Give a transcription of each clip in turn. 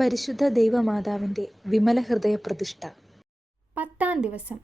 പരിശുദ്ധ ദൈവമാതാവിന്റെ വിമല ഹൃദയ പ്രതിഷ്ഠ. പത്താം ദിവസം.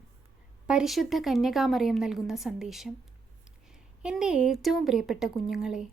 പരിശുദ്ധ കന്യകാമറിയം നൽകുന്ന സന്ദേശം. എന്റെ ഏറ്റവും പ്രിയപ്പെട്ട കുഞ്ഞുങ്ങളെ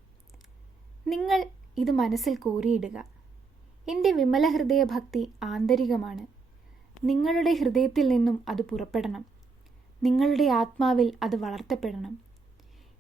നിങ്ങൾ ഇത് മനസ്സിൽ കോരിയിടുക. എന്റെ വിമല ഹൃദയ ഭക്തി ആന്തരികമാണ്. നിങ്ങളുടെ ഹൃദയത്തിൽ നിന്നും അത് പുറപ്പെടണം. നിങ്ങളുടെ ആത്മാവിൽ അത് വളർത്തപ്പെടണം.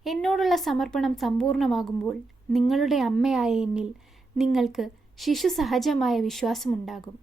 എന്നോടുള്ള സമർപ്പണം സമ്പൂർണമാകുമ്പോൾ നിങ്ങളുടെ അമ്മയായ എന്നിൽ നിങ്ങൾക്ക് ശിശു സഹജമായ വിശ്വാസമുണ്ടാകും.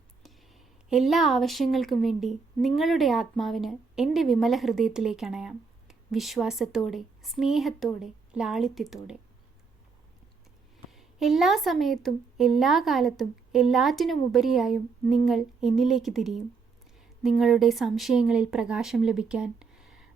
എല്ലാ ആവശ്യങ്ങൾക്കും വേണ്ടി നിങ്ങളുടെ ആത്മാവിന് എന്റെ വിമല ഹൃദയത്തിലേക്ക് അണയാം വിശ്വാസത്തോടെ സ്നേഹത്തോടെ ലാളിത്യത്തോടെ. എല്ലാ സമയത്തും എല്ലാ കാലത്തും എല്ലാറ്റിനും ഉപരിയായും നിങ്ങൾ എന്നിലേക്ക് തിരിയും. നിങ്ങളുടെ സംശയങ്ങളിൽ പ്രകാശം ലഭിക്കാൻ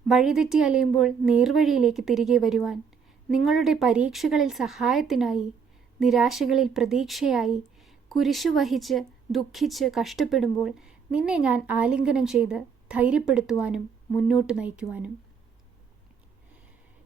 വഴിതെറ്റി അലയുമ്പോൾ നേർവഴിയിലേക്ക് തിരികെ വരുവാൻ നിങ്ങളുടെ പരീക്ഷകളിൽ സഹായത്തിനായി നിരാശകളിൽ പ്രതീക്ഷയായി കുരിശു വഹിച്ച് ദുഃഖിച്ച് കഷ്ടപ്പെടുമ്പോൾ നിന്നെ ഞാൻ ആലിംഗനം ചെയ്ത് ധൈര്യപ്പെടുത്തുവാനും മുന്നോട്ട് നയിക്കുവാനും.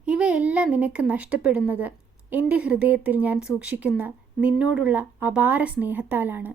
ഇവയെല്ലാം നിനക്ക് നഷ്ടപ്പെടുന്നത് എന്റെ ഹൃദയത്തിൽ ഞാൻ സൂക്ഷിക്കുന്ന നിന്നോടുള്ള അപാര സ്നേഹത്താലാണ്.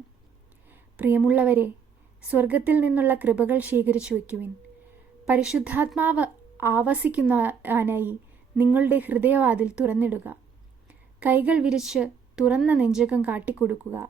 പ്രിയമുള്ളവരെ സ്വർഗത്തിൽ നിന്നുള്ള കൃപകൾ ശേഖരിച്ചു വയ്ക്കുവിൻ. പരിശുദ്ധാത്മാവ് ആവസിക്കുന്നതിനായി നിങ്ങളുടെ ഹൃദയവാതിൽ തുറന്നിടുക. കൈകൾ വിരിച്ച് തുറന്ന നെഞ്ചകം കാട്ടിക്കൊടുക്കുക.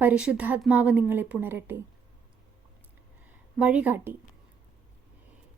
പരിശുദ്ധാത്മാവ് നിങ്ങളെ പുണരട്ടെ. വഴികാട്ടി.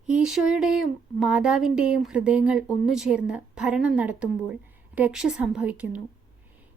ഈശോയുടെയും മാതാവിന്റെയും ഹൃദയങ്ങൾ ഒന്നുചേർന്ന് ഭരണം നടത്തുമ്പോൾ രക്ഷ സംഭവിക്കുന്നു.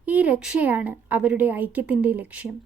ഈ രക്ഷയാണ് അവരുടെ ഐക്യത്തിന്റെ ലക്ഷ്യം.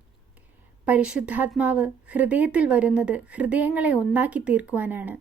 പരിശുദ്ധാത്മാവ് ഹൃദയത്തിൽ വരുന്നത് ഹൃദയങ്ങളെ ഒന്നാക്കി തീർക്കുവാനാണ്.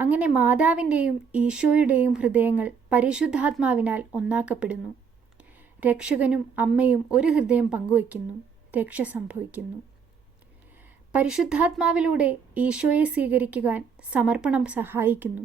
അങ്ങനെ മാതാവിന്റെയും ഈശോയുടെയും ഹൃദയങ്ങൾ പരിശുദ്ധാത്മാവിനാൽ ഒന്നാക്കപ്പെടുന്നു. രക്ഷകനും അമ്മയും ഒരു ഹൃദയം പങ്കുവയ്ക്കുന്നു. രക്ഷ സംഭവിക്കുന്നു. പരിശുദ്ധാത്മാവിലൂടെ ഈശോയെ സ്വീകരിക്കുവാൻ സമർപ്പണം സഹായിക്കുന്നു.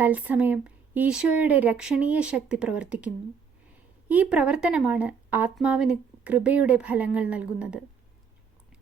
തത്സമയം ഈശോയുടെ രക്ഷണീയ ശക്തി പ്രവർത്തിക്കുന്നു. ഈ പ്രവർത്തനമാണ് ആത്മാവിന് കൃപയുടെ ഫലങ്ങൾ നൽകുന്നത്.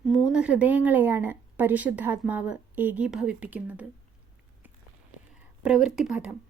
മൂന്ന് ഹൃദയങ്ങളെയാണ് പരിശുദ്ധാത്മാവ് ഏകീഭവിപ്പിക്കുന്നത്. പ്രവൃത്തിപഥം.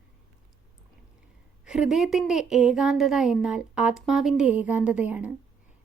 ഹൃദയത്തിന്റെ ഏകാന്തത എന്നാൽ ആത്മാവിന്റെ ഏകാന്തതയാണ്.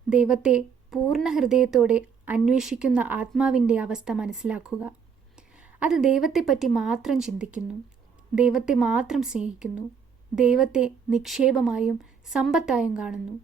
ദൈവത്തെ പൂർണ ഹൃദയത്തോടെ അന്വേഷിക്കുന്ന ആത്മാവിന്റെ അവസ്ഥ മനസ്സിലാക്കുക. അത് ദൈവത്തെപ്പറ്റി മാത്രം ചിന്തിക്കുന്നു. ദൈവത്തെ മാത്രം സ്നേഹിക്കുന്നു. ദൈവത്തെ നിക്ഷേപമായും സമ്പത്തായും കാണുന്നു.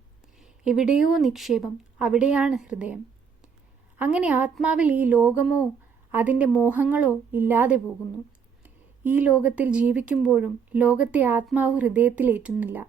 എവിടെയോ നിക്ഷേപം അവിടെയാണ് ഹൃദയം. അങ്ങനെ ആത്മാവിൽ ഈ ലോകമോ അതിന്റെ മോഹങ്ങളോ ഇല്ലാതെ പോകുന്നു. ഈ ലോകത്തിൽ ജീവിക്കുമ്പോഴും ലോകത്തെ ആത്മാവ് ഹൃദയത്തിലേറ്റുന്നില്ല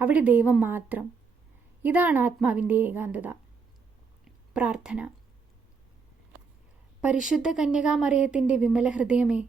അവിടെ ദൈവം മാത്രം. ഇതാണ് ആത്മാവിന്റെ ഏകാന്തത. പ്രാർത്ഥന. പരിശുദ്ധ കന്യകാമറയത്തിന്റെ വിമല ഹൃദയമേ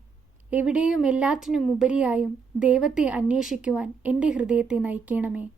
എവിടെയും എല്ലാറ്റിനും ഉപരിയായും ദൈവത്തെ അന്വേഷിക്കുവാൻ എന്റെ ഹൃദയത്തെ നയിക്കണമേ.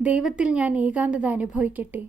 ദൈവത്തിൽ ഞാൻ ഏകാന്തത അനുഭവിക്കട്ടെ.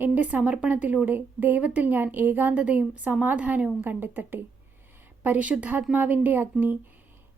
എന്റെ സമർപ്പണത്തിലൂടെ ദൈവത്തിൽ ഞാൻ ഏകാന്തതയും സമാധാനവും കണ്ടെത്തട്ടെ. പരിശുദ്ധാത്മാവിന്റെ അഗ്നി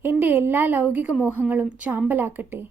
എന്റെ എല്ലാ ലൗകിക മോഹങ്ങളും ചാമ്പലാക്കട്ടെ.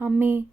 അമ്മേ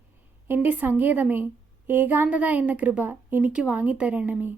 എന്റെ സങ്കേതമേ ഏകാന്തത എന്ന കൃപ എനിക്ക് വാങ്ങിത്തരണമേ.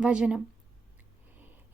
വചനം.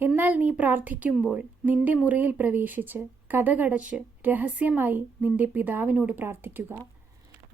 എന്നാൽ നീ പ്രാർത്ഥിക്കുമ്പോൾ നിന്റെ മുറിയിൽ പ്രവേശിച്ച് കഥകടച്ച് രഹസ്യമായി നിന്റെ പിതാവിനോട് പ്രാർത്ഥിക്കുക.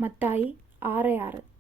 മത്തായി ആറ് ആറ്.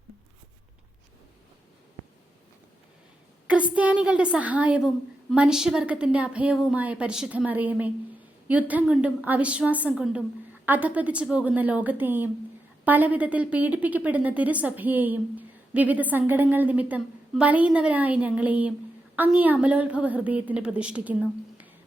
ക്രിസ്ത്യാനികളുടെ സഹായവും മനുഷ്യവർഗത്തിന്റെ അഭയവുമായ പരിശുദ്ധ മറിയമേ യുദ്ധം കൊണ്ടും അവിശ്വാസം കൊണ്ടും അധപ്പതിച്ചു പോകുന്ന ലോകത്തെയും പലവിധത്തിൽ പീഡിപ്പിക്കപ്പെടുന്ന തിരുസഭയെയും വിവിധ സങ്കടങ്ങൾ നിമിത്തം വലയുന്നവരായ ഞങ്ങളെയും അങ്ങേ അമലോത്ഭവ ഹൃദയത്തിന് പ്രതിഷ്ഠിക്കുന്നു.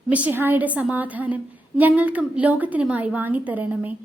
മിഷിഹായുടെ സമാധാനം ഞങ്ങൾക്കും ലോകത്തിനുമായി വാങ്ങിത്തരണമേ.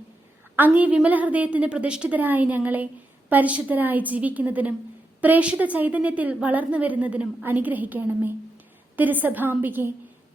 അങ്ങേ വിമല ഹൃദയത്തിന് പ്രതിഷ്ഠിതരായ ഞങ്ങളെ പരിശുദ്ധരായി ജീവിക്കുന്നതിനും പ്രേക്ഷിത ചൈതന്യത്തിൽ വളർന്നു വരുന്നതിനും അനുഗ്രഹിക്കണമേ. തിരുസഭാംബികെ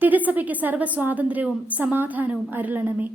തിരുസഭയ്ക്ക് സർവസ്വാതന്ത്ര്യവും സമാധാനവും അരുളണമേ.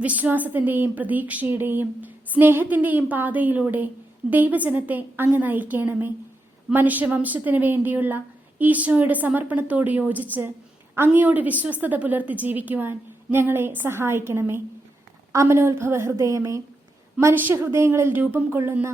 വിശ്വാസത്തിന്റെയും പ്രതീക്ഷയുടെയും സ്നേഹത്തിന്റെയും പാതയിലൂടെ ദൈവജനത്തെ അങ്ങ് നയിക്കണമേ. മനുഷ്യവംശത്തിനു വേണ്ടിയുള്ള ഈശോയുടെ സമർപ്പണത്തോട് യോജിച്ച് അങ്ങയോട് വിശ്വസ്തത പുലർത്തി ജീവിക്കുവാൻ ഞങ്ങളെ സഹായിക്കണമേ. അമലോത്ഭവ ഹൃദയമേ മനുഷ്യഹൃദയങ്ങളിൽ രൂപം കൊള്ളുന്ന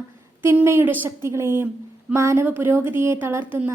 തിന്മയുടെ ശക്തികളെയും മാനവ പുരോഗതിയെ തളർത്തുന്ന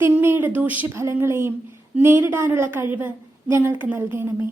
തിന്മയുടെ ദൂഷ്യഫലങ്ങളെയും നേരിടാനുള്ള കഴിവ് ഞങ്ങൾക്ക് നൽകണമേ.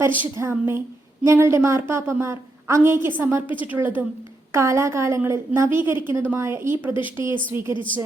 പരിശുദ്ധ അമ്മേ ഞങ്ങളുടെ മാർപ്പാപ്പമാർ അങ്ങേക്ക് സമർപ്പിച്ചിട്ടുള്ളതും കാലാകാലങ്ങളിൽ നവീകരിക്കുന്നതുമായ ഈ പ്രതിഷ്ഠയെ സ്വീകരിച്ച്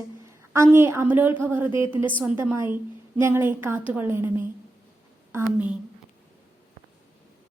അങ്ങേ അമലോത്ഭവ ഹൃദയത്തിന്റെ സ്വന്തമായി ഞങ്ങളെ കാത്തുകൊള്ളണമേ. ആമേൻ.